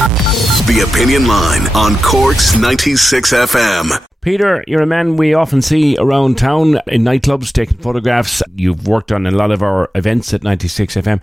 The Opinion Line on Cork's 96 FM. Peter, you're a man we often see around town in nightclubs taking photographs. You've worked on a lot of our events at 96 FM.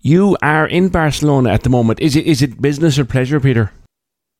You are in Barcelona at the moment. Is it is it business or pleasure, Peter?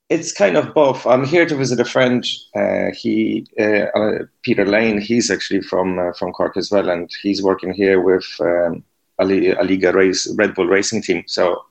It's kind of both. I'm here to visit a friend. Uh, he, uh, uh, Peter Lane, he's actually from uh, from Cork as well, and he's working here with um, a, Liga race, Red Bull racing team. So,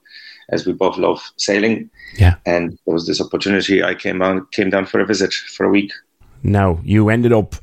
as we both love sailing, Yeah. and there was this opportunity. I came on, came down for a visit for a week. Now, you ended up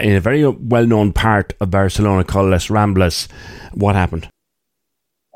in a very well known part of Barcelona called Les Ramblas. What happened?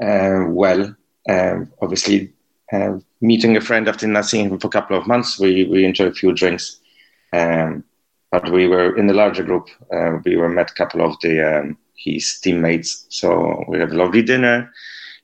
Uh, well, um, obviously, uh, meeting a friend after not seeing him for a couple of months, we, we enjoyed a few drinks. Um, but we were in the larger group. Uh, we were met a couple of the um, his teammates. So we had a lovely dinner.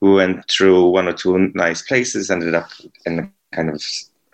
We went through one or two nice places. Ended up in a kind of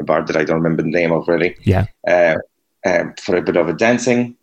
a bar that I don't remember the name of really. Yeah. Uh, um, for a bit of a dancing.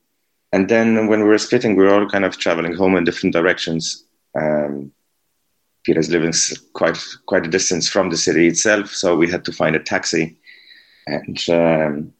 And then when we were splitting, we were all kind of traveling home in different directions. Um, Peter's living quite quite a distance from the city itself, so we had to find a taxi. And um,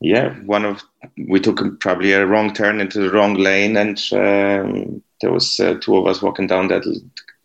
yeah, one of we took probably a wrong turn into the wrong lane, and um, there was uh, two of us walking down that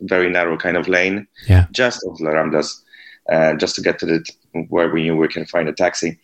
very narrow kind of lane, Yeah. just off La Ramblas, uh, just to get to the where we knew we can find a taxi.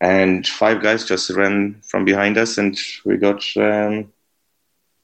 And five guys just ran from behind us, and we got um,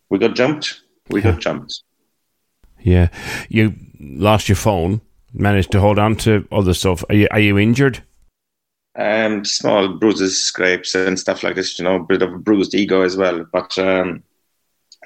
we got jumped. We got jumped. Yeah. You lost your phone, managed to hold on to other stuff. Are you, are you injured? um, small bruises, scrapes, and stuff like this. You know, a bit of a bruised ego as well. But um,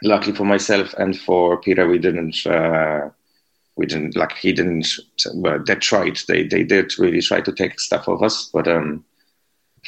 luckily for myself and for Peter, we didn't. Uh, we didn't like he didn't. Well, they tried. They they did really try to take stuff off us, but um,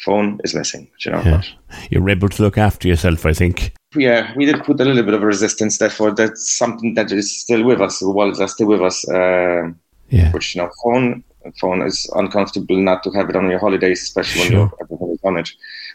phone is missing. You know. Yeah. You're able to look after yourself, I think. yeah, we did put a little bit of resistance. Therefore, that's something that is still with us. The walls are still with us. Um Yeah. which you know, phone phone is uncomfortable not to have it on your holidays, especially when you're on it.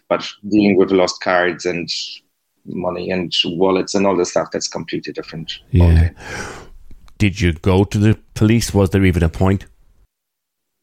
But dealing with lost cards and money and wallets and all the stuff, that's completely different. Yeah. Did you go to the police? Was there even a point?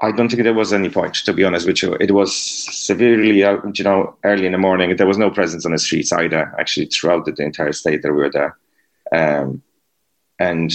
I don't think there was any point, to be honest with you. It was severely, uh, you know, early in the morning. There was no presence on the streets either, actually, throughout the, entire state that we were there. Um, and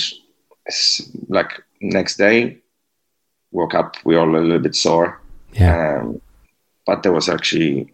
like next day, woke up, we were all a little bit sore. Yeah. Um, but there was actually,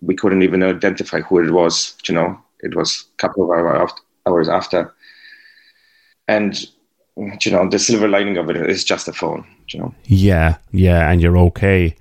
we couldn't even identify who it was, you know. It was a couple of hours after. And, you know, the silver lining of it is just a phone, you know. Yeah, yeah, and you're okay.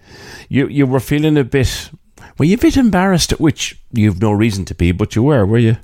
You you were feeling a bit were you a bit embarrassed, which you've no reason to be, but you were, were you?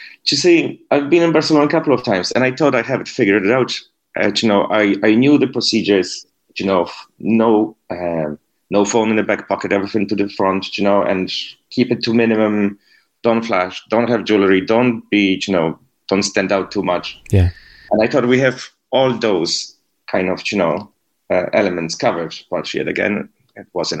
you see, I've been in Barcelona a couple of times, and I thought I'd have it figured it out. Uh, you know, I, I knew the procedures. You know, no um, no phone in the back pocket, everything to the front. You know, and keep it to minimum. Don't flash. Don't have jewelry. Don't be. You know, don't stand out too much. Yeah. And I thought we have all those kind of you know uh, elements covered, but yet again. It wasn't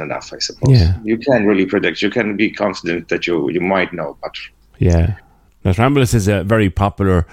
enough, I suppose. Yeah. You can't really predict. You can be confident that you you might know, but Yeah. Las Ramblas is a very popular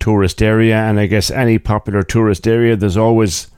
tourist area, and I guess any popular tourist area, there's always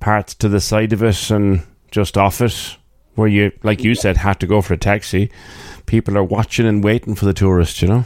parts to the side of it and just off it where you, like you said, had to go for a taxi. People are watching and waiting for the tourists, you know?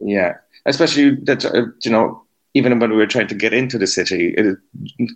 Yeah, especially that uh, you know even when we were trying to get into the city, it,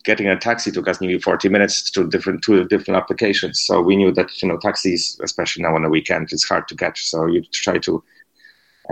getting a taxi took us nearly 40 minutes to different to different applications. So we knew that you know taxis, especially now on the weekend, it's hard to catch. So you try to,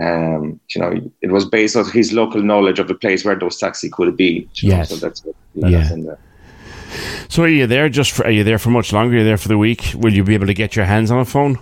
um, you know, it was based on his local knowledge of the place where those taxis could be. Yes. Know, so that's what yeah. So are you there just for, are you there for much longer? Are you there for the week? Will you be able to get your hands on a phone?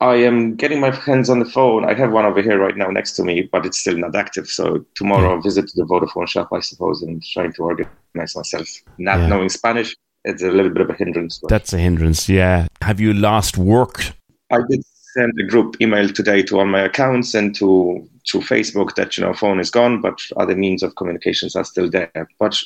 I am getting my hands on the phone. I have one over here right now next to me, but it's still not active. So tomorrow I'll visit the Vodafone shop, I suppose, and trying to organize myself. Not yeah. knowing Spanish, it's a little bit of a hindrance. That's a hindrance, yeah. Have you lost work? I did send a group email today to all my accounts and to to Facebook that you know phone is gone, but other means of communications are still there. But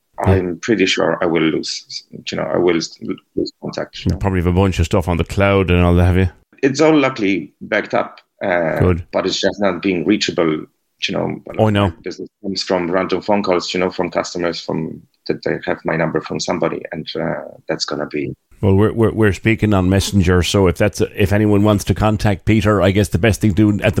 yeah. I'm pretty sure I will lose. You know, I will lose contact. You, know. probably have a bunch of stuff on the cloud and all that, have you? it's all luckily backed up. Uh, Good. But it's just not being reachable. You know, oh no, business comes from random phone calls. You know, from customers from that they have my number from somebody, and uh, that's gonna be. Well, we're, we're we're speaking on Messenger, so if that's a, if anyone wants to contact Peter, I guess the best thing to do at the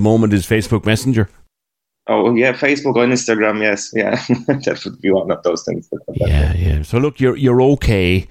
moment is Facebook Messenger. Oh yeah, Facebook or Instagram. Yes, yeah, that would be one of those things. Yeah, yeah. So look, you're you're okay.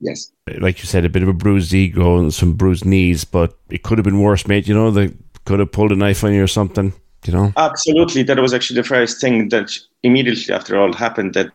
Yes. Like you said, a bit of a bruised ego and some bruised knees, but it could have been worse, mate. You know, they could have pulled a knife on you or something. You know. Absolutely, that was actually the first thing that immediately after all happened. That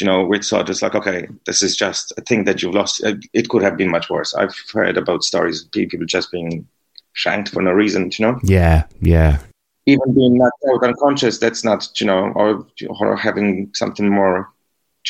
you know, we thought it's like, okay, this is just a thing that you've lost. Uh, it could have been much worse. I've heard about stories of people just being shanked for no reason. You know. Yeah, yeah. Even being knocked out unconscious, that's not, you know, or or having something more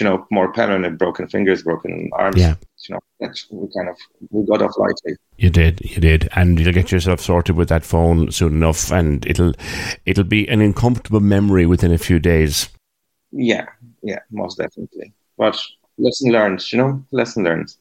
you know, more permanent broken fingers, broken arms. Yeah. You know, that's we kind of we got off lightly. You did, you did, and you'll get yourself sorted with that phone soon enough, and it'll it'll be an uncomfortable memory within a few days. Yeah, yeah, most definitely. But lesson learned, you know, lesson learned.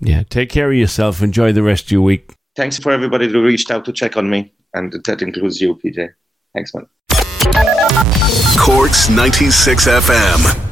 Yeah, take care of yourself. Enjoy the rest of your week. Thanks for everybody who reached out to check on me, and that includes you, PJ. Thanks, man. Corks 96 FM.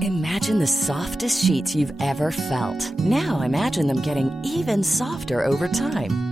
Imagine the softest sheets you've ever felt. Now imagine them getting even softer over time.